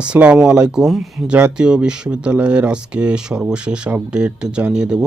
আসসালামু আলাইকুম। জাতীয় বিশ্ববিদ্যালয়ের আজকে সর্বশেষ আপডেট জানিয়ে দেব।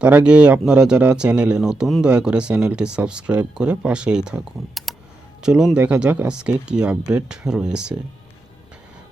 তার আগে আপনারা যারা চ্যানেলে নতুন, দয়া করে চ্যানেলটি সাবস্ক্রাইব করে পাশেই থাকুন। চলুন দেখা যাক আজকে কি আপডেট রয়েছে।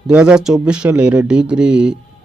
দু হাজার চব্বিশ সালের ডিগ্রি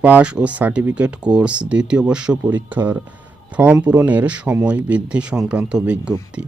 পাস ও সার্টিফিকেট কোর্স দ্বিতীয় বর্ষ পরীক্ষার ফর্ম পূরণের সময় বৃদ্ধি সংক্রান্ত বিজ্ঞপ্তি।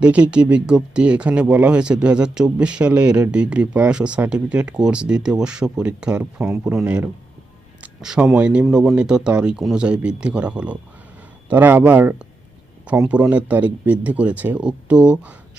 দেখি কি বিজ্ঞপ্তি। এখানে বলা হয়েছে দুই হাজার চব্বিশ সালের ডিগ্রি পাস ও সার্টিফিকেট কোর্স দ্বিতীয় বর্ষ পরীক্ষার ফর্ম পূরণের সময় নিম্নবর্ণিত তারিখ অনুযায়ী বৃদ্ধি করা হলো। তারা আবার ফর্ম পূরণের তারিখ বৃদ্ধি করেছে। উক্ত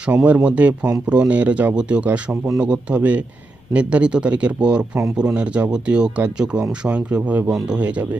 সময়ের মধ্যে ফর্ম পূরণের যাবতীয় কাজ সম্পন্ন করতে হবে। নির্ধারিত তারিখের পর ফর্ম পূরণের যাবতীয় কার্যক্রম স্বয়ংক্রিয়ভাবে বন্ধ হয়ে যাবে।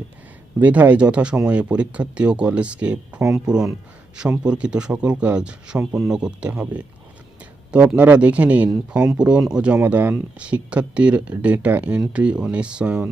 বিধায় যথাসময়ে পরীক্ষার্থী ও কলেজকে ফর্ম পূরণ সম্পর্কিত সকল কাজ সম্পন্ন করতে হবে। তো আপনারা দেখে নিন, ফর্ম পূরণ ও জমাদান শিক্ষার্থীর ডেটা এন্ট্রি ও নিশ্চয়ন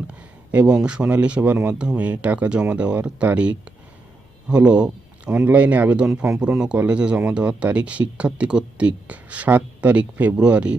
এবং সোনালী সেবার মাধ্যমে টাকা জমা দেওয়ার তারিখ। হলো, অনলাইনে আবেদন ফর্ম পূরণ ও কলেজে জমা দেওয়ার তারিখ শিক্ষার্থী কর্তৃক সাত তারিখ ফেব্রুয়ারি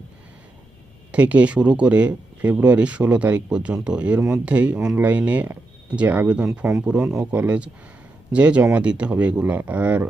থেকে শুরু করে ফেব্রুয়ারি ষোলো তারিখ পর্যন্ত। এর মধ্যেই অনলাইনে যে আবেদন ফর্ম পূরণ ও কলেজ যে জমা দিতে হবে এগুলো। আর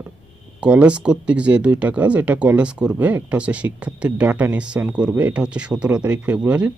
কলেজ কর্তৃক যে দুইটা কাজ এটা কলেজ করবে, একটা হচ্ছে শিক্ষার্থীর ডাটা নিশ্চয়ন করবে, এটা হচ্ছে সতেরো তারিখ ফেব্রুয়ারির,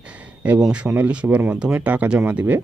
এবং সোনালী সেবার মাধ্যমে টাকা জমা দিবে,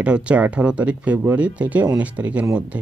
এটা হচ্ছে আঠারো তারিখ ফেব্রুয়ারি থেকে উনিশ তারিখের মধ্যে।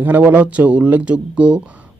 এখানে বলা হচ্ছে, উল্লেখযোগ্য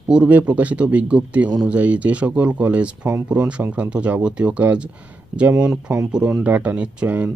পূর্বে প্রকাশিত বিজ্ঞপ্তি অনুযায়ী যে সকল কলেজ ফর্ম পূরণ সংক্রান্ত যাবতীয় কাজ, যেমন ফর্ম পূরণ, ডাটা নিশ্চয়ন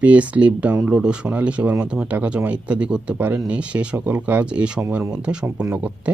পে, স্লিপ ডাউনলোড ও সোনালী সেবার মাধ্যমে টাকা জমা ইত্যাদি করতে পারেননি। সেই সকল কাজ এই সময়ের মধ্যে সম্পন্ন করতে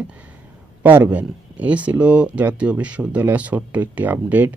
পারবেন। এই ছিল জাতীয় বিশ্ববিদ্যালয়ের ছোট্ট একটি আপডেট।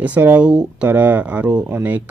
এছাড়াও তারা আরও অনেক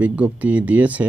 বিজ্ঞপ্তি দিয়েছে।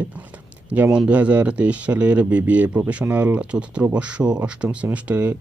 যেমন দু হাজার তেইশ সালের বিবিএ প্রফেশনাল চতুর্থ বর্ষ, অষ্টম সেমিস্টারের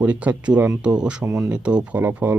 পরীক্ষার চূড়ান্ত ও সমন্বিত ফলাফল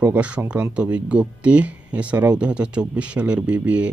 প্রকাশ সংক্রান্ত বিজ্ঞপ্তি। এছাড়াও দু হাজার চব্বিশ সালের বিবিএ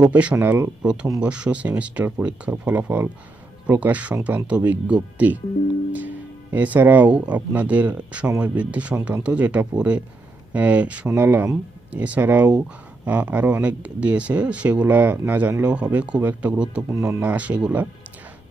প্রফেশনাল প্রথম বর্ষ সেমিস্টার পরীক্ষার ফলাফল প্রকাশ সংক্রান্ত বিজ্ঞপ্তি। এছাড়াও আপনাদের সময় বৃদ্ধি সংক্রান্ত যেটা পরে শোনালাম। এছাড়াও আরও অনেক দিয়েছে, সেগুলা না জানলেও হবে, খুব একটা গুরুত্বপূর্ণ না সেগুলা।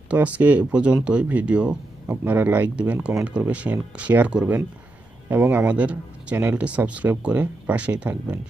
তো আজকে এ পর্যন্তই, ভিডিও আপনারা লাইক দিবেন, কমেন্ট করবেন শেয়ার করবেন, এবং আমাদের চ্যানেলটি সাবস্ক্রাইব করে পাশেই থাকবেন।